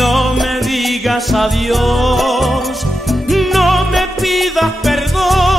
No me digas adiós, no me pidas perdón.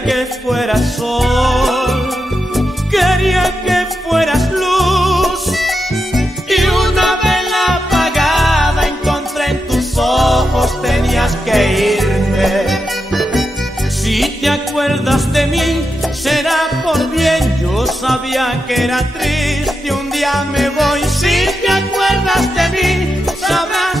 acuerdas de mí, será por bien. Yo sabía que era triste, un día me voy. Si te acuerdas de mí, sabrás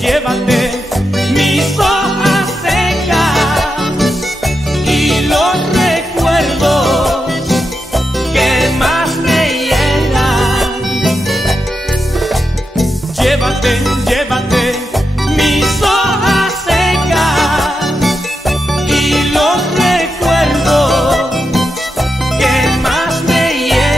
llévate,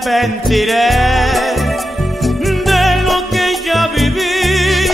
arrepentiré de lo que ya viví,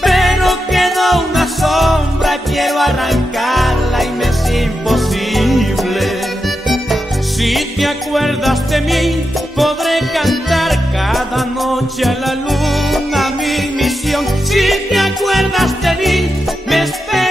pero queda una sombra, quiero arrancarla y me es imposible. Si te acuerdas de mí, podré cantar cada noche a la luna mi misión. Si te acuerdas de mí, me espero.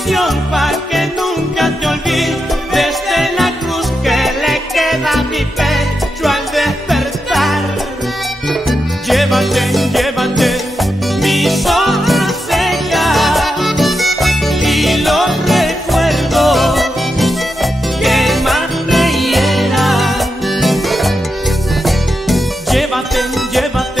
llévate, llévate.